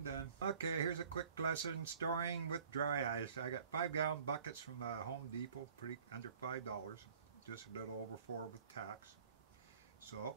and done. Okay, here's a quick lesson storing with dry ice. I got five gallon buckets from uh, Home Depot, pretty under five dollars, just a little over four with tax. So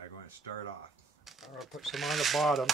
I'm going to start off. I'm going to put some on the bottom.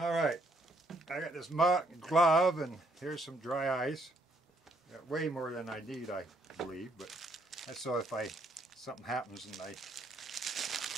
All right, I got this mug glove and here's some dry ice. Got way more than I need, I believe, but that's so if I something happens and I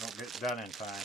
don't get done in time.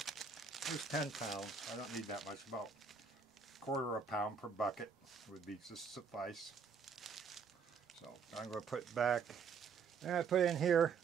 There's 10 pounds. I don't need that much. About quarter of a pound per bucket would be just suffice. So I'm going to put back. And I put in here.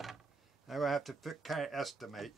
I'm going to have to kind of estimate.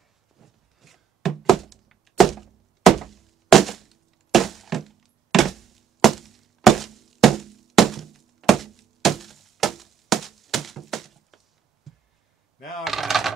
Now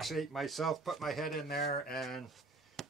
Can myself, put my head in there, and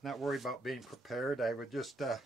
not worry about being prepared. I would just uh,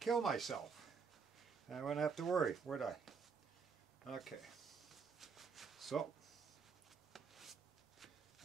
kill myself. I wouldn't have to worry, would I? Okay. So,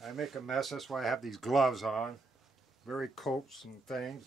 I make a mess. That's why I have these gloves on. Very coats and things.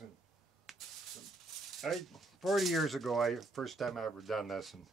And I, 40 years ago, I first time I ever done this, and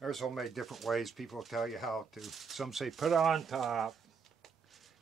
there's so many different ways people tell you how to. Some say put it on top.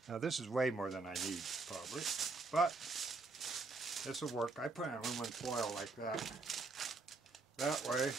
Now this is way more than I need, probably, but this will work. I put aluminum foil like that. That way,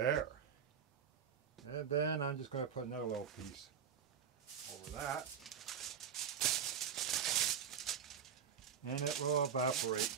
there. And then I'm just going to put another little piece over that. And it will evaporate.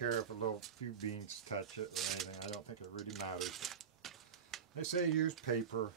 Care if a little few beans touch it or anything. I don't think it really matters. They say use paper.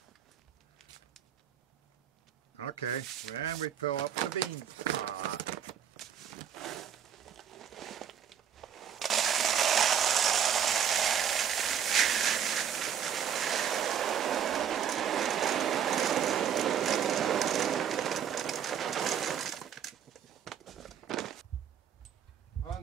Okay, then we fill up the bean pot.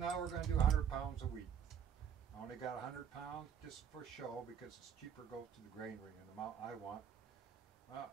Now we're going to do 100 pounds a week. I only got 100 pounds just for show because it's cheaper to go to the ring and the amount I want. Uh,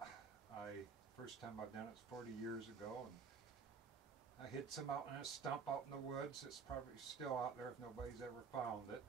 I first time I've done it 40 years ago, and I hid some out in a stump out in the woods. It's probably still out there if nobody's ever found it.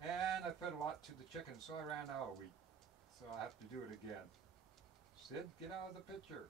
And I fed a lot to the chickens, so I ran out of wheat. So I have to do it again. Sid, get out of the picture.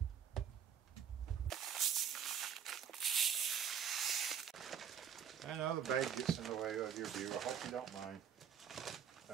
I know the bag gets in the way of your view. I hope you don't mind.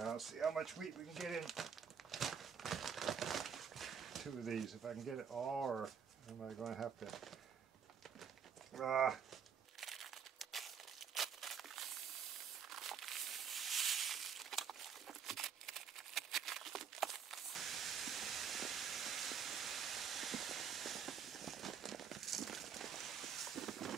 I'll see how much wheat we can get in two of these. If I can get it all, or am I going to have to? Ah.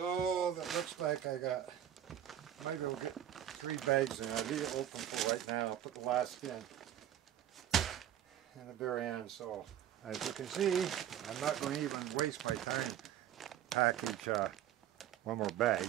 So that looks like I got, maybe we'll get three bags in. I'll leave it open for right now. I'll put the last in in the very end. So as you can see, I'm not going to even waste my time package uh, one more bag.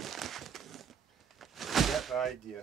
Get the idea.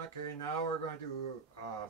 Okay, now we're going to do uh,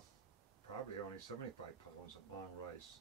probably only 75 pounds of long rice.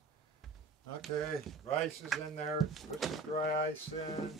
Okay, rice is in there. Put some dry ice in.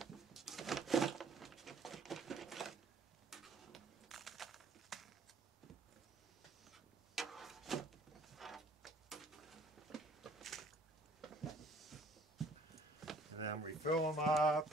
And then we fill them up.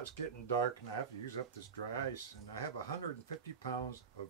It's getting dark and I have to use up this dry ice. And I have 150 pounds of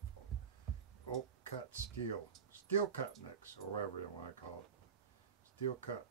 oak cut steel. Steel cut mix, or whatever you want to call it. steel cut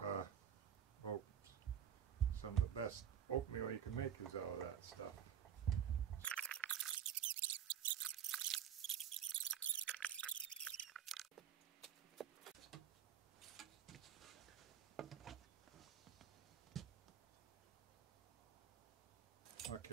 uh, oats. Some of the best oatmeal you can make is all of that stuff.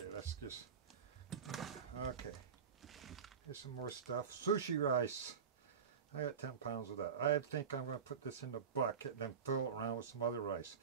Okay, let's just, okay. Here's some more stuff. Sushi rice. I got 10 pounds of that. I think I'm going to put this in the bucket and then fill it around with some other rice.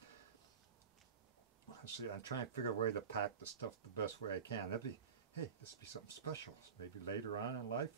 Let's see, I'm trying to figure a way to pack the stuff the best way I can. That'd be, hey, this would be something special. Maybe later on in life,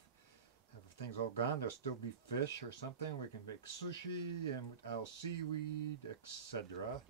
everything's all gone, there'll still be fish or something. We can make sushi and our seaweed, etc.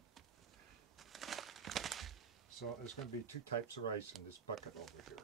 So there's going to be two types of rice in this bucket over here.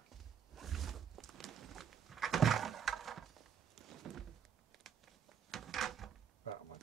That one.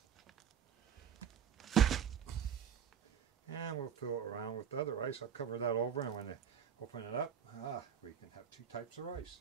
And we'll fill it around with the other rice. I'll cover that over and when I open it up, ah, we can have two types of rice.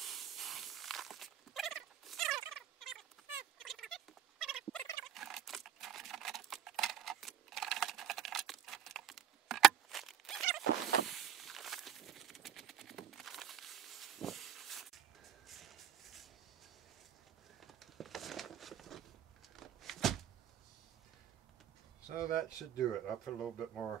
So that should do it. I'll put a little bit more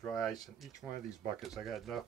dry ice in each one of these buckets. I got enough.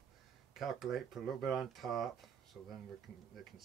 Calculate, put a little bit on top, so then we can they can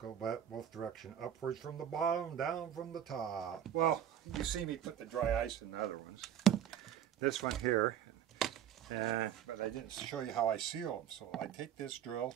go back both direction, upwards from the bottom, down from the top. Well, you see me put the dry ice in the other ones. This one here, and but I didn't show you how I seal them. So I take this drill.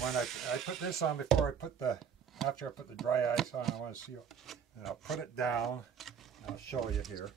When I, I put this on before I put the, after I put the dry ice on, I want to seal, and I'll put it down, I'll show you here.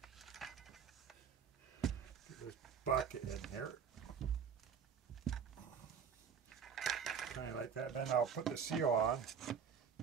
Get this bucket in here. Kind of like that, then I'll put the seal on,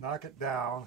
knock it down,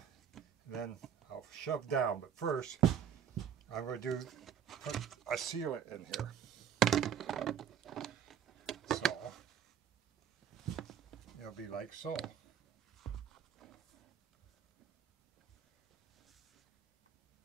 and then I'll shove down, but first, I'm going to do, put a sealant in here. So, it'll be like so.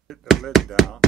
Get the lid down.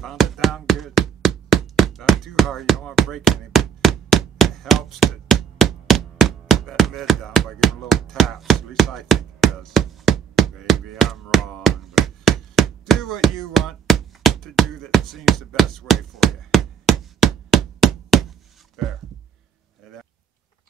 Pound it down good. Not too hard, you don't want to break any. It helps to get that lid down by giving a little taps. At least I think it does. Maybe I'm wrong, but do what you want to do that seems the best way for you. There. And that-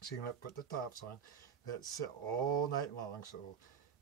So you're going to put the tops on. That sit all night long so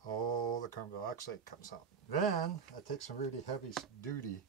all the carbon dioxide comes out. Then I take some really heavy duty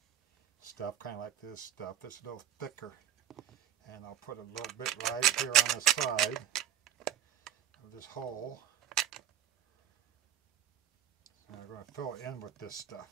stuff, kind of like this stuff. It's a little thicker. And I'll put a little bit right here on the side of this hole. And I'm going to fill it in with this stuff.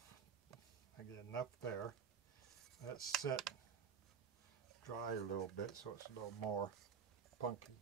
I get enough there. That's set dry a little bit so it's a little more punky.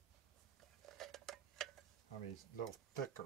I mean, a little thicker.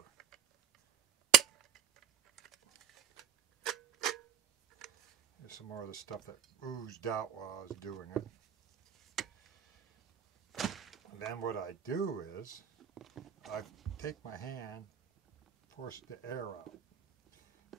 Here's some more of the stuff that oozed out while I was doing it. And then what I do is, I take my hand, force the air out,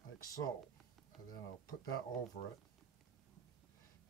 like so. And then I'll put that over it.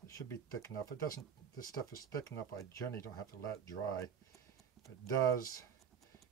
It should be thick enough. It doesn't, this stuff is thick enough, I generally don't have to let dry. If it does,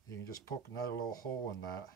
you can just poke another little hole in that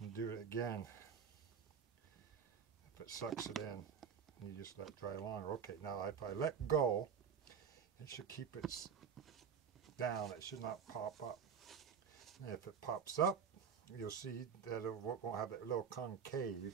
and do it again. If it sucks it in, you just let it dry longer. Okay, now if I let go, it should keep it down. It should not pop up. And if it pops up, you'll see that it won't have that little concave.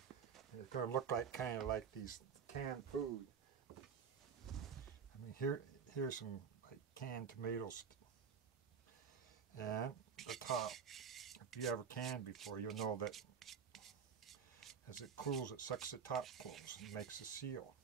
It's going to look like kind of like these canned food. Here here's some like canned tomatoes. And the top, if you ever canned before, you'll know that as it cools, it sucks the top close and makes a seal.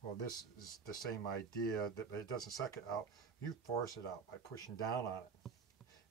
Well, this is the same idea that it doesn't suck it out. You force it out by pushing down on it.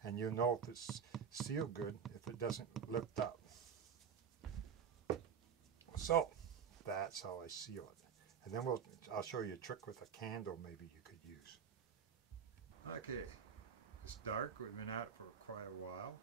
And you'll know if it's sealed good if it doesn't lift up. So, that's how I seal it. And then we'll, I'll show you a trick with a candle maybe you could use. Okay, it's dark. We've been at it for quite a while.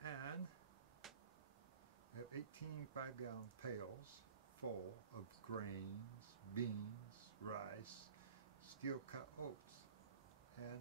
And we have 18 five gallon pails full of grains, beans, rice, steel cut oats, and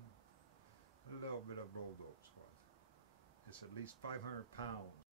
a little bit of rolled oats. It's at least 500 pounds